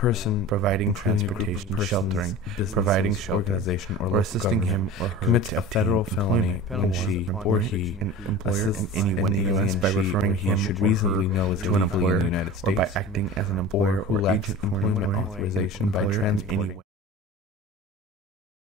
person providing transportation, sheltering, providing organization, or assisting him or her commits a federal felony when she or he, an employer in any way in the U.S. by referring him should reasonably know is to an employer in the United States, or by acting as an employer or agent employment authorization by trans any